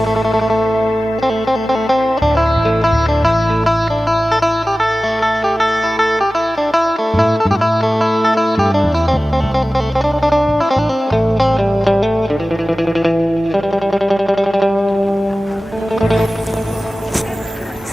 ส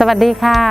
วัสดีค่ะ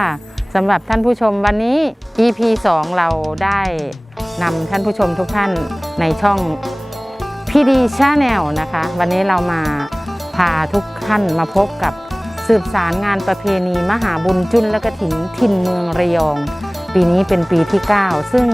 สำหรับท่านผู้ชมวันนี้ EP 2 เราได้นำท่านผู้ชมทุกท่านในช่อง PD Channel นะคะ วันนี้เรามาพาทุก ท่านมาพบกับสืบสารงานประเพณีมหาบุญจุลและกถินถิ่นเมืองระยอง ปีนี้เป็นปีที่ 9 ซึ่ง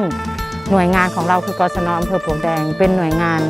หน่วยงานของเราคือกศนอำเภอปลวกแดง เป็นหน่วยงาน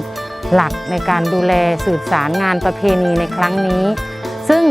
หลักในการดูแลสืบสารงานประเพณีในครั้งนี้ ซึ่ง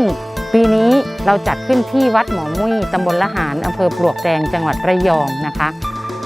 ปีนี้เราจัดขึ้นที่วัดหมอมุ้ยตำบลละหารอำเภอปลวกแดงจังหวัดระยองนะคะ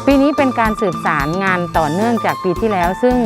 ปีนี้เป็นการสืบสารงานต่อเนื่องจากปีที่แล้ว ซึ่ง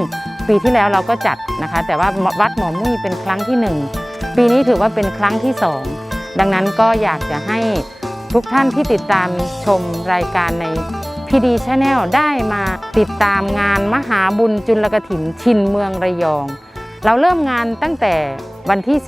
ปีที่แล้วเราก็จัดนะคะ แต่ว่าวัดหมอมุ้ยเป็นครั้งที่หนึ่ง ปีนี้ถือว่าเป็นครั้งที่สองดังนั้นก็อยากจะให้ทุกท่านที่ติดตามชมรายการใน PD Channel ได้มาติดตามงานมหาบุญจุลกถินชินเมืองระยอง เราเริ่มงานตั้งแต่วันที่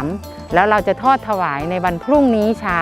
13 แล้วเราจะทอดถวายในวันพรุ่งนี้เช้า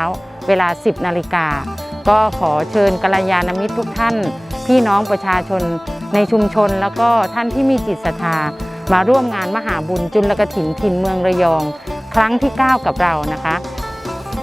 เวลา 10 นาฬิกา ก็ขอเชิญกัลยาณมิตรทุกท่าน พี่น้องประชาชนในชุมชน แล้วก็ท่านที่มีจิตศรัทธา มาร่วมงานมหาบุญจุลกถินถิ่นเมืองระยอง ครั้งที่ 9 กับเรานะคะ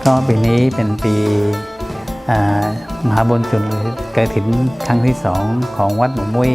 ก็ปีนี้เป็นปีมหาบุญจุลกระถินครั้งที่สองของวัดหมูมุ้ย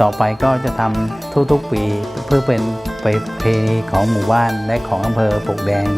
ต่อไปก็จะทำทุกๆปีเพื่อเป็นไปเพณีของหมู่บ้านและของอำเภอปกแดง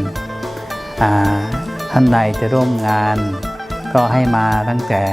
ท่านใดจะร่วมงาน ก็ให้มาตั้งแต่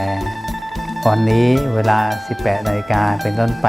วันนี้เวลา 18นาฬิกาเป็นต้นไป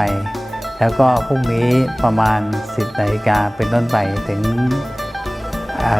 แล้วก็พรุ่งนี้ประมาณ 10นาฬิกาเป็นต้นไปถึง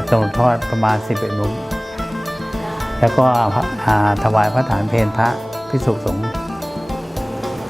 กำหนดทอดประมาณ 11โมงแล้วก็ถวายพระฐานเพลพระพิสุสงฆ์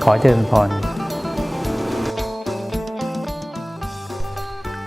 ขอเจริญพร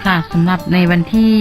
ค่ะสำหรับในวันที่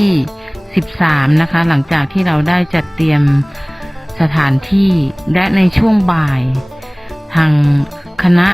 13 นะคะ หลังจากที่เราได้จัดเตรียมสถานที่และในช่วงบ่าย ทางคณะ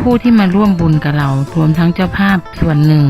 ผู้ที่มาร่วมบุญกับเรา รวมทั้งเจ้าภาพส่วนหนึ่ง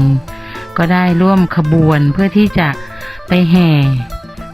ก็ได้ร่วมขบวนเพื่อที่จะไปแห่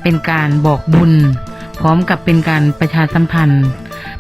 เป็นการบอกบุญ พร้อมกับเป็นการประชาสัมพันธ์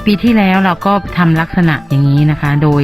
ปีที่แล้วเราก็ทำลักษณะอย่างนี้นะคะ โดย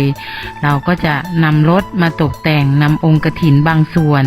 เราก็จะนำรถมาตกแต่งนำองค์กระถินบางส่วน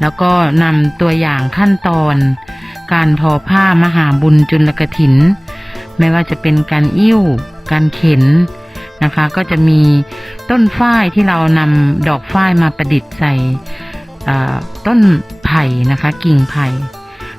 แล้วก็นำตัวอย่างขั้นตอน การทอผ้ามหาบุญจุลกระถิน ไม่ว่าจะเป็นการอิ่วการเข็น นะคะ ก็จะมีต้นฝ้ายที่เรานำดอกฝ้ายมาประดิษฐ์ใส่ต้นไผ่นะคะ กิ่งไผ่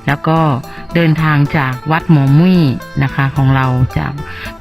แล้วก็เดินทางจากวัดหมอมุ้ยนะคะของเราจาก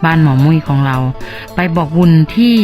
บ้านหมอมุ้ยของเรา ไปบอกบุญที่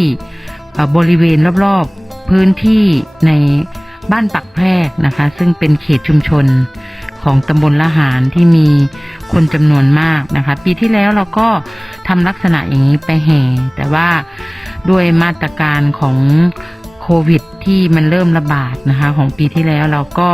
บริเวณรอบๆพื้นที่ในบ้านปักแพรกนะคะ ซึ่งเป็นเขตชุมชน ของตำบลละหารที่มีคนจำนวนมากนะคะ ปีที่แล้วเราก็ทำลักษณะอย่างนี้ไปแห่ แต่ว่าด้วยมาตรการของโควิดที่มันเริ่มระบาดนะคะ ของปีที่แล้วเราก็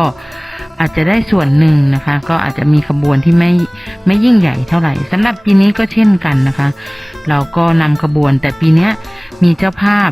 อาจจะได้ส่วนหนึ่งนะคะ ก็อาจจะมีขบวนที่ไม่ไม่ยิ่งใหญ่เท่าไหร่สำหรับปีนี้ก็เช่นกันนะคะ เราก็นำขบวนแต่ปีนี้มีเจ้าภาพ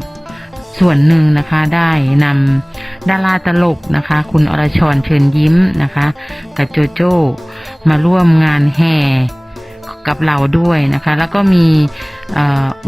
ส่วนหนึ่งนะคะได้นำดาราตลกนะคะ คุณอรชรเชิญยิ้มนะคะ กับโจโจ้มาร่วมงานแห่กับเราด้วยนะคะ แล้วก็มี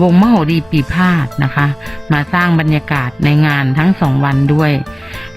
วงมโหรีปีพาดนะคะ มาสร้างบรรยากาศในงานทั้งสองวันด้วย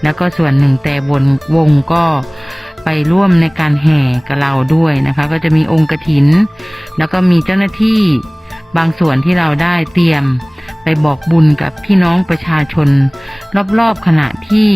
แล้วก็ส่วนหนึ่งแต่บนวงก็ไปร่วมในการแห่กับเราด้วยนะคะ ก็จะมีองค์กระถิน แล้วก็มีเจ้าหน้าที่บางส่วนที่เราได้เตรียม ไปบอกบุญกับพี่น้องประชาชน รอบๆขณะที่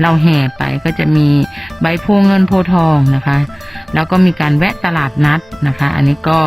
เราแห่ไปก็จะมีใบโพเงินโพทองนะคะ แล้วก็มีการแวะตลาดนัดนะคะ อันนี้ก็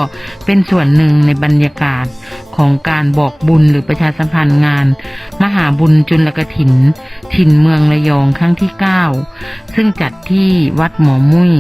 เป็นส่วนหนึ่งในบรรยากาศของการบอกบุญหรือประชาสัมพันธ์งาน มหาบุญจุลกถิน ถิ่นเมืองระยองครั้งที่ 9 ซึ่งจัดที่วัดหมอมุ้ย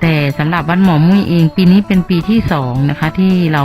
แต่สำหรับวัดหมอมุ้ยเองปีนี้เป็นปีที่สองนะคะที่เรา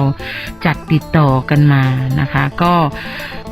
จัดติดต่อกันมานะคะ ก็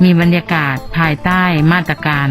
มีบรรยากาศภายใต้มาตรการ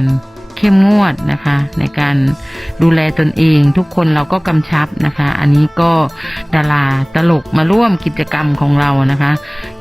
เข้มงวดนะคะ ในการดูแลตนเองทุกคนเราก็กำชับนะคะ อันนี้ก็ดาราตลกมาร่วมกิจกรรมของเรานะคะ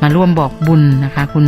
มาร่วมบอกบุญนะคะ คุณ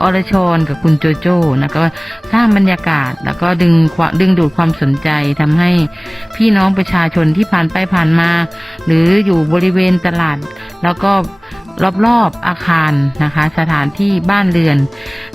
อรชรกับคุณโจโจ้นะก็สร้างบรรยากาศแล้วก็ดึงดึงดูดความสนใจทำให้พี่น้องประชาชนที่ผ่านไปผ่านมา หรืออยู่บริเวณตลาด แล้วก็ รอบๆอาคารนะคะ สถานที่บ้านเรือน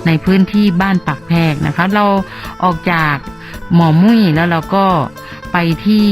ในพื้นที่บ้านปักแพรกนะคะ เราออกจากหมอมุ้ยแล้วเราก็ไปที่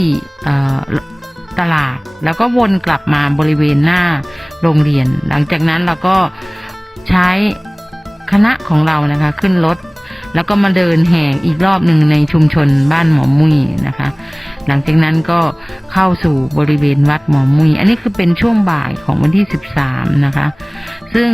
ตลาด แล้วก็วนกลับมาบริเวณหน้าโรงเรียน หลังจากนั้นเราก็ใช้คณะของเรานะคะ ขึ้นรถ แล้วก็มาเดินแห่อีกรอบหนึ่งในชุมชนบ้านหมอมุ้ยนะคะ หลังจากนั้นก็เข้าสู่บริเวณวัดหมอมุยอันนี้คือเป็นช่วงบ่ายของวันที่ 13 นะคะ ซึ่ง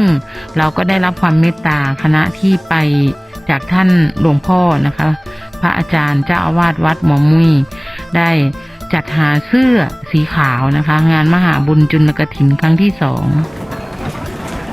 เราก็ได้รับความเมตตาคณะที่ไปจากท่านหลวงพ่อนะคะ พระอาจารย์เจ้าอาวาสวัดหมอมุยได้จัดหาเสื้อสีขาวนะคะ งานมหาบุญจุลกรถินครั้งที่สอง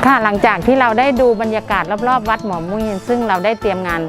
ค่ะหลังจากที่เราได้ดูบรรยากาศรอบๆ วัดหมอมุ้ยซึ่งเราได้เตรียมงาน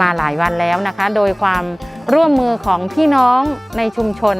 มาหลายวันแล้วนะคะ โดยความร่วมมือของพี่น้องในชุมชน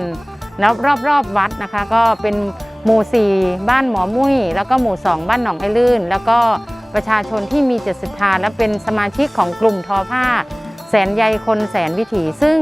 แล้วรอบๆวัดนะคะ ก็เป็นหมู่สี่บ้านหมอมุ้ยแล้วก็หมู่สองบ้านหนองไอลื่น แล้วก็ประชาชนที่มีจิตศรัทธาและเป็นสมาชิกของกลุ่มทอผ้า แสนใยคนแสนวิถี ซึ่ง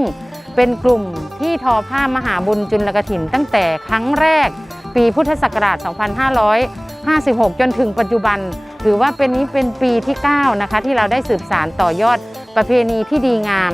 เป็นกลุ่มที่ทอผ้ามหาบุญจุลกถิน ตั้งแต่ครั้งแรกปีพุทธศักราช 2500 2556 จนถึงปัจจุบัน ถือว่าเป็นนี้เป็นปีที่ 9 นะคะ ที่เราได้สืบสารต่อยอดประเพณีที่ดีงาม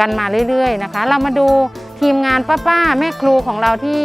กันมาเรื่อยๆนะคะ เรามาดูทีมงานป้าๆแม่ครูของเราที่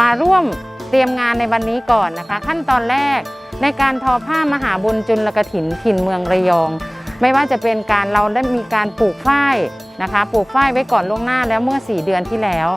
มาร่วมเตรียมงานในวันนี้ก่อนนะคะ ขั้นตอนแรกในการทอผ้ามหาบุญจุลกถินถิ่นเมืองระยอง ไม่ว่าจะเป็นการเราได้มีการปลูกฝ้ายนะคะ ปลูกฝ้ายไว้ก่อนล่วงหน้าแล้วเมื่อ 4 เดือนที่แล้ว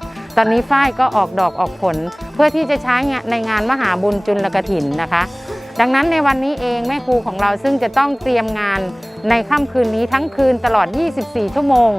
ตอนนี้ฝ้ายก็ออกดอกออกผล เพื่อที่จะใช้ในงานมหาบุญจุลกถินนะคะ ดังนั้นในวันนี้เองแม่ครูของเราซึ่งจะต้องเตรียมงานในค่ำคืนนี้ทั้งคืนตลอด 24 ชั่วโมง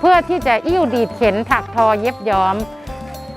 เพื่อที่จะอิ่วดีดเข็นถักทอเย็บย้อม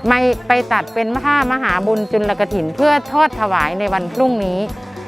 ไม่ไปตัดเป็นผ้ามหาบุญจุลกถิน เพื่อทอดถวายในวันพรุ่งนี้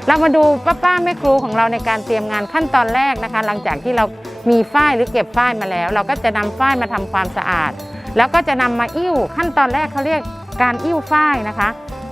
เรามาดูป้าป้าๆแม่ครูของเราในการเตรียมงานขั้นตอนแรกนะคะ หลังจากที่เรามีฝ้ายหรือเก็บฝ้ายมาแล้ว เราก็จะนำฝ้ายมาทำความสะอาด แล้วก็จะนำมาอิ่วขั้นตอนแรกเขาเรียกการอิ่วฝ้ายนะคะ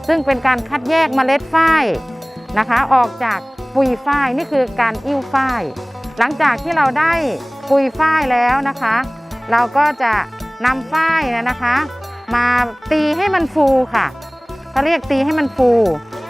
ซึ่งเป็นการคัดแยกเมล็ดฝ้ายนะคะ ออกจากปุยฝ้ายนี่คือการอิ่วฝ้ายหลังจากที่เราได้ปุยฝ้ายแล้วนะคะ เราก็จะนำฝ้ายนะนะคะ มาตีให้มันฟูค่ะเขาเรียกตีให้มันฟู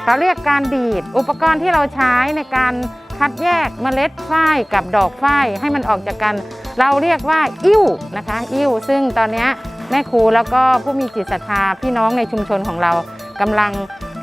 เขาเรียกการดีดอุปกรณ์ที่เราใช้ในการคัดแยกเมล็ดฝ้ายกับดอกฝ้ายให้มันออกจากกัน เราเรียกว่าอิ่วนะคะ อิ่วซึ่งตอนนี้แม่ครูแล้วก็ผู้มีจิตศรัทธาพี่น้องในชุมชนของเรากำลัง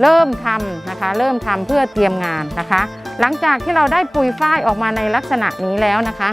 เริ่มทำนะคะ เริ่มทำเพื่อเตรียมงานนะคะ หลังจากที่เราได้ปุยฝ้ายออกมาในลักษณะนี้แล้วนะคะ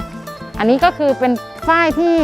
อันนี้ก็คือเป็นฝ้ายที่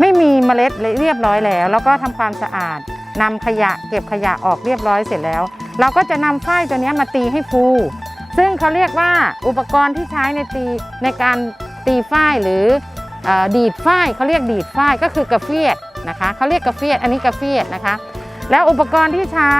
ไม่มีเมล็ดเรียบร้อยแล้ว แล้วก็ทำความสะอาดนำขยะเก็บขยะออกเรียบร้อยเสร็จแล้ว เราก็จะนำฝ้ายตัวนี้มาตีให้ฟูซึ่งเขาเรียกว่าอุปกรณ์ที่ใช้ในตีในการ ตีฝ้ายหรืออดีดฝ้ายเขาเรียกดีดฝ้ายก็คือกระเฟียดนะคะเขาเรียกกระเฟียดอันนี้กระเฟียดนะคะ แล้วอุปกรณ์ที่ใช้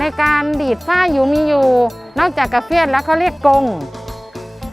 ในการดีดฝ้ายอยู่มีอยู่ นอกจากกระเฟียดแล้วเขาเรียกกง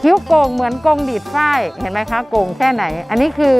คิ้วโกงเหมือนกงดีดฝ้ายเห็นไหมคะโกงแค่ไหน อันนี้คือ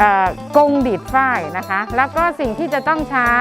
ออกงดีดฝ้ายนะคะ แล้วก็สิ่งที่จะต้องใช้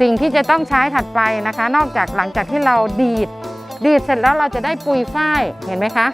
สิ่งที่จะต้องใช้ถัดไปนะคะ นอกจากหลังจากที่เราดีด ดีดเสร็จแล้วเราจะได้ปุยฝ้ายเห็นไหมคะ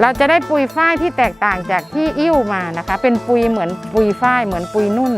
เราจะได้ปุยฝ้ายที่แตกต่างจากที่อิ่วมานะคะ เป็นปุยเหมือนปุยฝ้าย เหมือนปุยนุ่น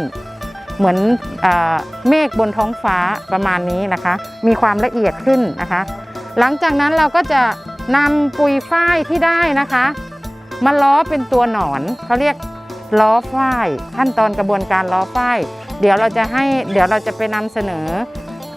เหมือนเอเมฆบนท้องฟ้าประมาณนี้นะคะ มีความละเอียดขึ้นนะคะ หลังจากนั้นเราก็จะนำปุยฝ้ายที่ได้นะคะ มาล้อเป็นตัวหนอนเขาเรียกล้อฝ้ายขั้นตอนกระบวนการล้อฝ้ายเดี๋ยวเราจะให้เดี๋ยวเราจะไปนำเสนอ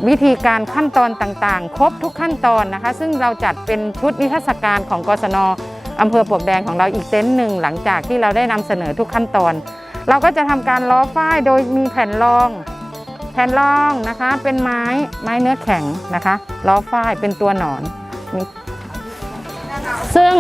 วิธีการขั้นตอนต่างๆ ครบทุกขั้นตอนนะคะ ซึ่งเราจัดเป็นชุดนิทรรศการของกศน อำเภอปลวกแดงของเราอีกเต็นท์หนึ่งหลังจากที่เราได้นำเสนอทุกขั้นตอน เราก็จะทำการล้อฝ้ายโดยมีแผ่นรอง แผ่นรองนะคะเป็นไม้ไม้เนื้อแข็งนะคะล้อฝ้ายเป็นตัวหนอน ซึ่ง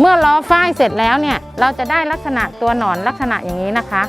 เมื่อล้อฝ้ายเสร็จแล้วเนี่ยเราจะได้ลักษณะตัวหนอนลักษณะอย่างนี้นะคะ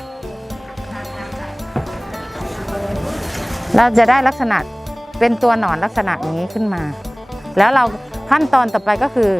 เราจะได้ลักษณะเป็นตัวหนอนลักษณะอย่างนี้ขึ้นมา แล้วเราขั้นตอนต่อไปก็คือ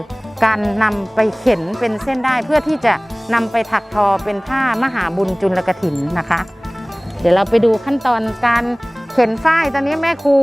การนำไปเข็นเป็นเส้นได้เพื่อที่จะนำไปถักทอเป็นผ้ามหาบุญจุลกถินนะคะ เดี๋ยวเราไปดูขั้นตอนการเข็นฝ้ายตอนนี้แม่ครู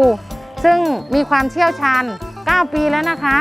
ซึ่งมีความเชี่ยวชาญ 9 ปีแล้วนะคะ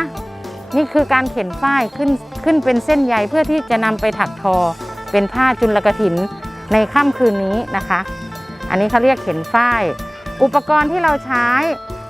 นี่คือการเข็นฝ้ายขึ้นขึ้นเป็นเส้นใยเพื่อที่จะนำไปถักทอเป็นผ้าจุลกถินในค่ำคืนนี้นะคะ อันนี้เขาเรียกเข็นฝ้าย อุปกรณ์ที่เราใช้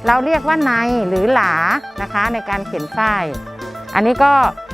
เราเรียกว่าในหรือหลานะคะ ในการเข็นฝ้าย อันนี้ก็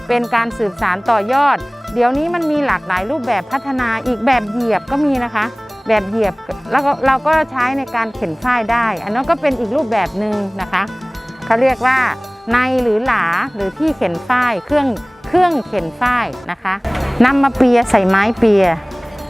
เป็นการสืบสารต่อยอด เดี๋ยวนี้มันมีหลากหลายรูปแบบพัฒนาอีกแบบเหยียบก็มีนะคะ แบบเหยียบแล้วก็เราก็ใช้ในการเข็นฝ้ายได้ อันนั้นก็เป็นอีกรูปแบบหนึ่งนะคะเขาเรียกว่าในหรือหลาหรือที่เข็นฝ้ายเครื่องเครื่องเข็นฝ้ายนะคะนำมาเปียใส่ไม้เปีย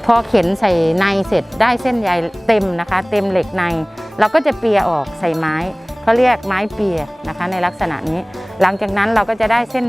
พอเข็นใส่ในเสร็จได้เส้นใยเต็มนะคะ เต็มเหล็กใน เราก็จะเปียออกใส่ไม้ เขาเรียกไม้เปียนะคะในลักษณะนี้ หลังจากนั้นเราก็จะได้เส้น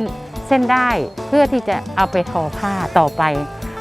เส้นได้เพื่อที่จะเอาไปทอผ้าต่อไป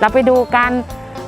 เราไปดูการ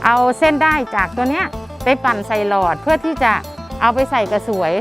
เอาเส้นได้จากตัวเนี้ยไปปั่นใส่หลอดเพื่อที่จะเอาไปใส่กระสวย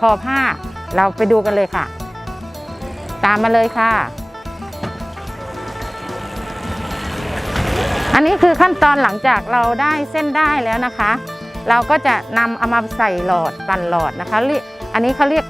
ทอผ้า เราไปดูกันเลยค่ะ ตามมาเลยค่ะ อันนี้คือขั้นตอนหลังจากเราได้เส้นได้แล้วนะคะ เราก็จะนำเอามาใส่หลอดปั่นหลอดนะคะอันนี้เขาเรียก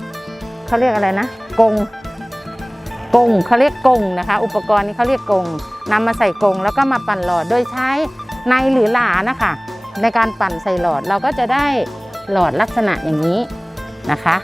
เขาเรียกอะไรนะกงกงเขาเรียกกงนะคะ อุปกรณ์นี้เขาเรียกกงนำมาใส่กงแล้วก็มาปั่นหลอดโดยใช้ในหรือหลานะคะ ในการปั่นใส่หลอดเราก็จะได้หลอดลักษณะอย่างนี้นะคะ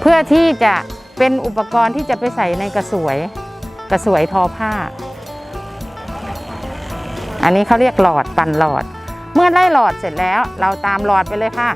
เพื่อที่จะเป็นอุปกรณ์ที่จะไปใส่ในกระสวยกระสวยทอผ้า อันนี้เขาเรียกหลอดปั่นหลอด เมื่อได้หลอดเสร็จแล้ว เราตามหลอดไปเลยค่ะ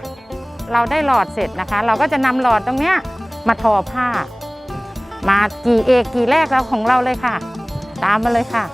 เราได้หลอดเสร็จนะคะ เราก็จะนำหลอดตรงเนี้ย มาทอผ้า มากี่เอกกี่แรกเราของเราเลยค่ะ ตามมาเลยค่ะ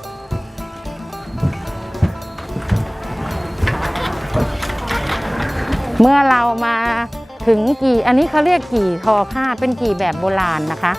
เมื่อเรามาถึงกี่อันนี้เขาเรียกกี่ทอผ้าเป็นกี่แบบโบราณนะคะ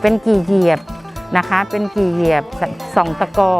เป็นกี่เหยียบนะคะ เป็นกี่เหยียบสองตะกอ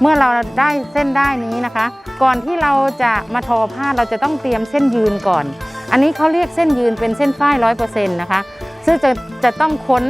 เมื่อเราได้เส้นได้นี้นะคะ ก่อนที่เราจะมาทอผ้าเราจะต้องเตรียมเส้นยืนก่อน อันนี้เขาเรียกเส้นยืนเป็นเส้นฝ้ายร้อยเปอร์เซ็นต์นะคะ ซึ่งจะจะต้องค้น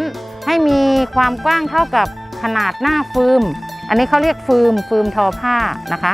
ให้มีความกว้างเท่ากับขนาดหน้าฟืม อันนี้เขาเรียกฟืมฟืมทอผ้านะคะ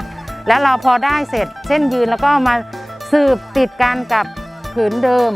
แล้วเราพอได้เสร็จเส้นยืนแล้วก็มาสืบติดกันกับผืนเดิม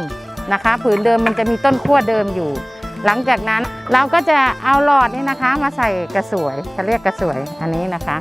นะคะ ผืนเดิมมันจะมีต้นขั้วเดิมอยู่ หลังจากนั้นเราก็จะเอาหลอดนี่นะคะ มาใส่กระสวยเขาเรียกกระสวยอันนี้นะคะ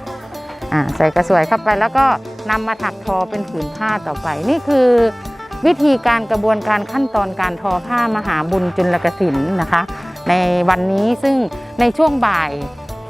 อ่าใส่กระสวยเข้าไปแล้วก็นำมาถักทอเป็นผืนผ้าต่อไป นี่คือ วิธีการกระบวนการขั้นตอนการทอผ้ามหาบุญจุลกสินนะคะ ในวันนี้ซึ่งในช่วงบ่าย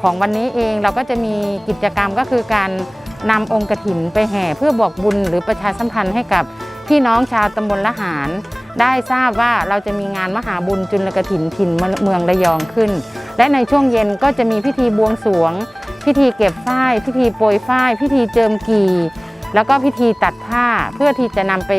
ของวันนี้เองเราก็จะมีกิจกรรมก็คือการนำองค์กถินไปแห่เพื่อบอกบุญหรือประชาสัมพันธ์ให้กับพี่น้องชาวตำบลละหารได้ทราบว่าเราจะมีงานมหาบุญจุลกถินถิ่นเมืองระยองขึ้น และในช่วงเย็นก็จะมีพิธีบวงสรวง พิธีเก็บฝ้าย พิธีโปรยฝ้าย พิธีเจิมกี แล้วก็พิธีตัดผ้าเพื่อที่จะนำไป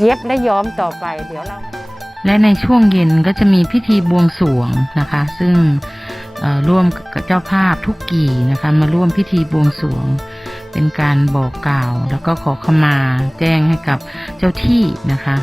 เย็บและย้อมต่อไป เดี๋ยวเรา และในช่วงเย็นก็จะมีพิธีบวงสรวงนะคะ ซึ่งร่วมกับเจ้าภาพทุกกี่นะคะมาร่วมพิธีบวงสรวง เป็นการบอกกล่าว แล้วก็ขอขมาแจ้งให้กับเจ้าที่นะคะ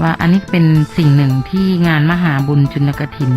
ว่าอันนี้เป็นสิ่งหนึ่งที่งานมหาบุญจุลกถิน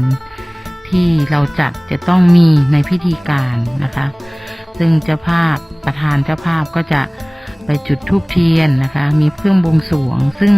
ที่เราจัดจะต้องมีในพิธีการนะคะ ซึ่งเจ้าภาพประธานเจ้าภาพก็จะ ไปจุดธูปเทียนนะคะ มีเครื่องบวงสรวง ซึ่ง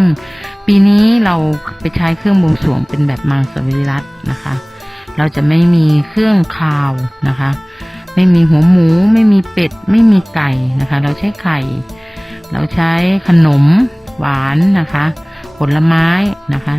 ปีนี้เราไปใช้เครื่องบวงสรวงเป็นแบบมังสวิรัตนะคะ เราจะไม่มีเครื่องคาวนะคะ ไม่มีหัวหมู ไม่มีเป็ด ไม่มีไก่นะคะ เราใช้ไข่ เราใช้ขนมหวานนะคะ ผลไม้นะคะ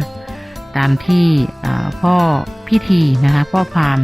ตามที่พ่อพิธีนะคะ พ่อพาม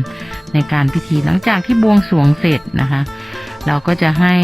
ในการพิธีหลังจากที่บวงสรวงเสร็จนะคะ เราก็จะให้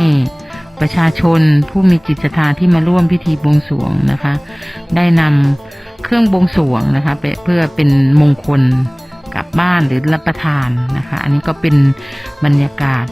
ประชาชนผู้มีจิตศรัทธาที่มาร่วมพิธีบวงสรวงนะคะ ได้นำเครื่องบวงสรวงนะคะเพื่อเป็นมงคลกลับบ้านหรือรับประทานนะคะ อันนี้ก็เป็นบรรยากาศ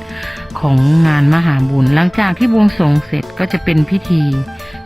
ของงานมหาบุญ หลังจากที่บวงสรวงเสร็จก็จะเป็นพิธี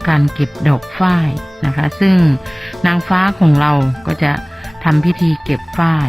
การเก็บดอกฝ้ายนะคะ ซึ่งนางฟ้าของเราก็จะทำพิธีเก็บฝ้าย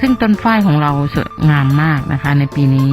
ซึ่งต้นฝ้ายของเราสวยงามมากนะคะ ในปีนี้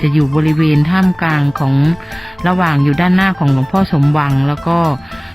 จะอยู่บริเวณท่ามกลางของระหว่างอยู่ด้านหน้าของหลวงพ่อสมหวัง แล้วก็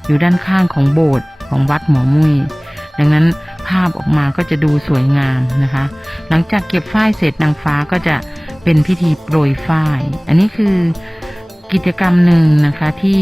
อยู่ด้านข้างของโบสถ์ของวัดหมอมุยดังนั้นภาพออกมาก็จะดูสวยงามนะคะ หลังจากเก็บฝ้ายเสร็จนางฟ้าก็จะเป็นพิธีโปรยฝ้าย อันนี้คือกิจกรรมหนึ่งนะคะที่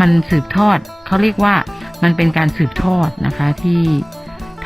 มันสืบทอดเขาเรียกว่ามันเป็นการสืบทอดนะคะที่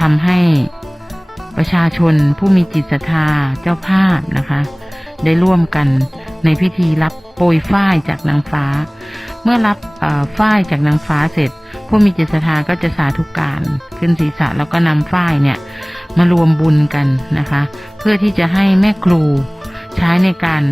ทำให้ ประชาชนผู้มีจิตศรัทธาเจ้าภาพนะคะ ได้ร่วมกันในพิธีรับโปรยฝ้ายจากนางฟ้า เมื่อรับฝ้ายจากนางฟ้าเสร็จ ผู้มีจิตศรัทธาก็จะสาธุการขึ้นศีรษะแล้วก็นำฝ้ายเนี่ยมารวมบุญกันนะคะ เพื่อที่จะให้แม่ครูใช้ในการ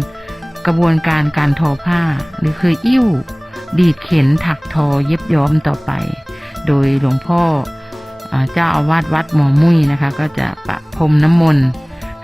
กระบวนการการทอผ้า หรือคืออิ่วดีดเข็นถักทอเย็บย้อมต่อไป โดยหลวงพ่อเจ้าอาวาสวัดหมอมุ้ยนะคะ ก็จะประ พรมน้ำมนต์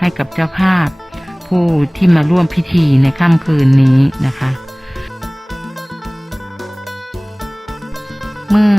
ให้กับเจ้าภาพ ผู้ที่มาร่วมพิธีในค่ำคืนนี้นะคะ เมื่อ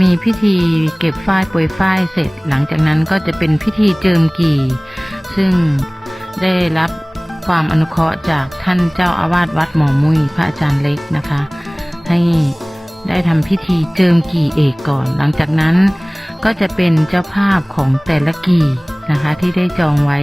มีพิธีเก็บฝ้ายปรยฝ้ายเสร็จ หลังจากนั้นก็จะเป็นพิธีเจิมกี่ ซึ่งได้รับความอนุเคราะห์จากท่านเจ้าอาวาสวัดหมอมุ้ยพระอาจารย์เล็กนะคะ ให้ได้ทำพิธีเจิมกี่เอกก่อน หลังจากนั้นก็จะเป็นเจ้าภาพของแต่ละกี่ นะคะที่ได้จองไว้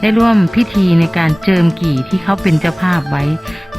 ได้ร่วมพิธีในการเจิมกี่ที่เขาเป็นเจ้าภาพไว้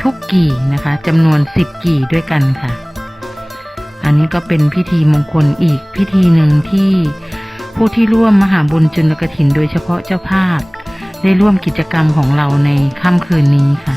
ทุกกี่นะคะจำนวนสิบกี่ด้วยกันค่ะ อันนี้ก็เป็นพิธีมงคลอีกพิธีหนึ่งที่ผู้ที่ร่วมมหาบุญจุลกถิน โดยเฉพาะเจ้าภาพ ได้ร่วมกิจกรรมของเราในค่ำคืนนี้ค่ะ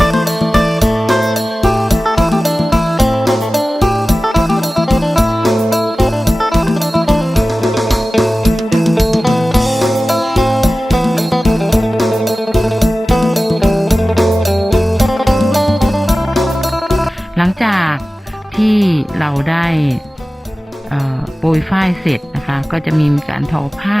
ก็จะมีการทอผ้า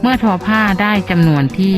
เมื่อทอผ้าได้จำนวนที่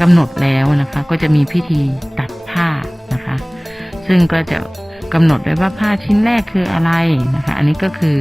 กำหนดแล้วนะคะ ก็จะมีพิธีตัดผ้านะคะ ซึ่งก็จะกำหนดไว้ว่าผ้าชิ้นแรกคืออะไรนะคะ อันนี้ก็คือ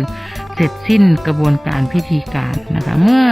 เสร็จสิ้นกระบวนการพิธีการนะคะ เมื่อ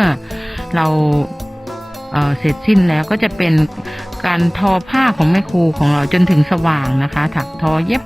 เราเเสร็จสิ้นแล้วก็จะเป็นการทอผ้าของแม่ครูของเราจนถึงสว่างนะคะ ถักทอเย็บ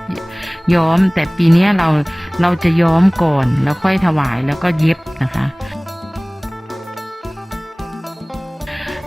ย้อม แต่ปีนี้เราเราจะย้อมก่อน แล้วค่อยถวายแล้วก็เย็บนะคะ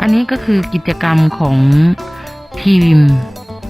อันนี้ก็คือกิจกรรมของทีม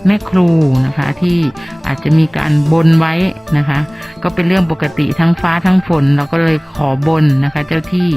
แม่ครูนะคะที่อาจจะมีการบนไว้นะคะ ก็เป็นเรื่องปกติทั้งฟ้าทั้งฝนเราก็เลยขอบนนะคะ เจ้าที่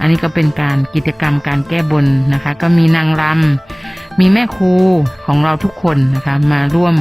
อันนี้ก็เป็นการกิจกรรมการแก้บนนะคะ ก็มีนางรำมีแม่ครูของเราทุกคนนะคะ มาร่วม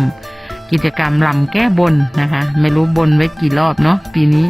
กิจกรรมรำแก้บนนะคะ ไม่รู้บนไว้กี่รอบเนาะปีนี้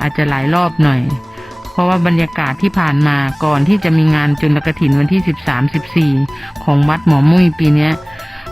อาจจะหลายรอบหน่อย เพราะว่าบรรยากาศที่ผ่านมาก่อนที่จะมีงานจุลกรถินวันที่สิบสามสิบสี่ของวัดหมอมุ้ยปีนี้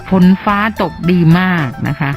ฝนฟ้าตกดีมากนะคะ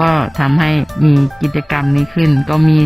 ก็ทำให้มีกิจกรรมนี้ขึ้น ก็มี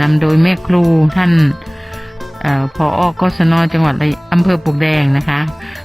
นำโดยแม่ครูท่านออพออกศนจังหวัดอำเภอปลวกแดงนะคะ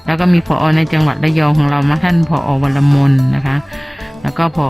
แล้วก็มีพอในจังหวัดระยองของเรามาท่านพอวรมนนะคะ แล้วก็พอ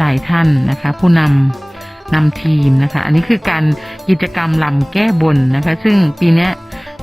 หลายๆท่านนะคะ ผู้นำ นำทีมนะคะ อันนี้คือการกิจกรรมลำแก้บนนะคะ ซึ่งปีนี้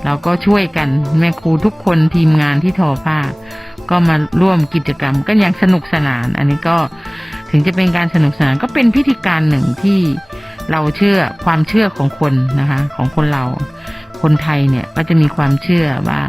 เราก็ช่วยกันแม่ครูทุกคนทีมงานที่ทอผ้า ก็มาร่วมกิจกรรมก็ยังสนุกสนาน อันนี้ก็ถึงจะเป็นการสนุกสนานก็เป็นพิธีการหนึ่งที่เราเชื่อความเชื่อของคนนะคะ ของคนเราคนไทยเนี่ยก็จะมีความเชื่อว่า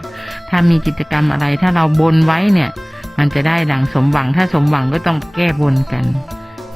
ถ้ามีกิจกรรมอะไรถ้าเราบนไว้เนี่ย มันจะได้ดังสมหวังถ้าสมหวังก็ต้องแก้บนกัน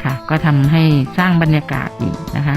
ค่ะ ก็ทำให้สร้างบรรยากาศอีกนะคะ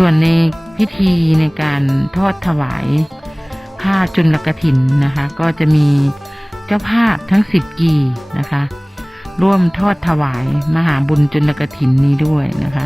ส่วนในพิธีในการทอดถวายผ้าจุลกถินนะคะ ก็จะมีเจ้าภาพทั้งสิบกีนะคะ ร่วมทอดถวายมหาบุญจุลกถินนี้ด้วยนะคะ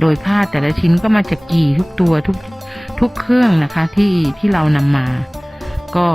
โดยผ้าแต่ละชิ้นก็มาจากกี่ทุกตัวทุกทุกเครื่องนะคะที่ที่เรานำมา ก็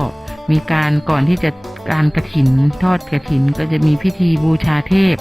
มีการก่อนที่จะการกระถินทอดกระถินก็จะมีพิธีบูชาเทพ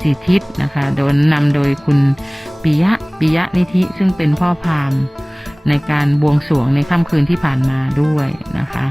สีทิศนะคะโดยนำโดยคุณปิยะปิยะนิธิซึ่งเป็นพ่อพามในการบวงสรวงในค่ำคืนที่ผ่านมาด้วยนะคะ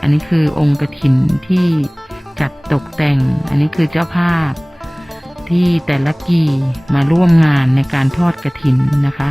อันนี้คือองค์กระถินที่ จัดตกแต่ง อันนี้คือเจ้าภาพที่แต่ละกีมาร่วมงานในการทอดกระถินนะคะ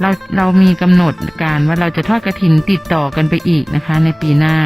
เราเรามีกำหนดการว่าเราจะทอดกระถินติดต่อกันไปอีกนะคะ ในปีหน้า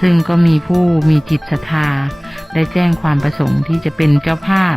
ซึ่งก็มีผู้มีจิตศรัทธาได้แจ้งความประสงค์ที่จะเป็นเจ้าภาพ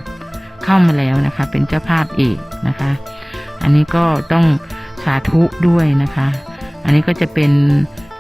เข้ามาแล้วนะคะ เป็นเจ้าภาพเอกนะคะ อันนี้ก็ต้องสาธุด้วยนะคะ อันนี้ก็จะเป็น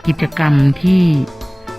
กิจกรรมที่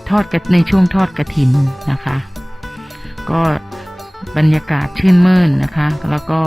ทอดกในช่วงทอดกระถินนะคะ ก็บรรยากาศชื่นมื่นนะคะ แล้วก็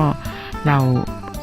เรา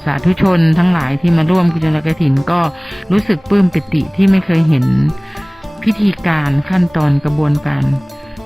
สาธุชนทั้งหลายที่มาร่วมกุศลกระถินก็รู้สึกปลื้มปิติที่ไม่เคยเห็นพิธีการขั้นตอนกระบวนการ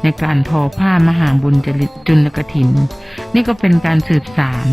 ในการทอผ้ามหาบุญจ,จุลกระถิน นี่ก็เป็นการสืบสาร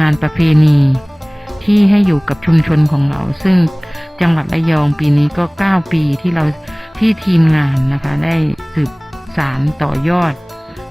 งานประเพณีที่ให้อยู่กับชุมชนของเรา ซึ่งจังหวัดระยองปีนี้ก็ 9 ปีที่เรา ที่ทีมงานนะคะ ได้สืบสารต่อยอด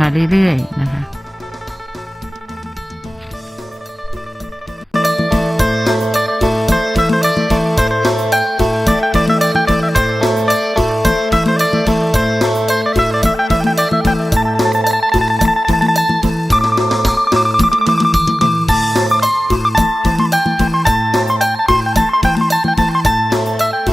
มาเรื่อยๆนะคะ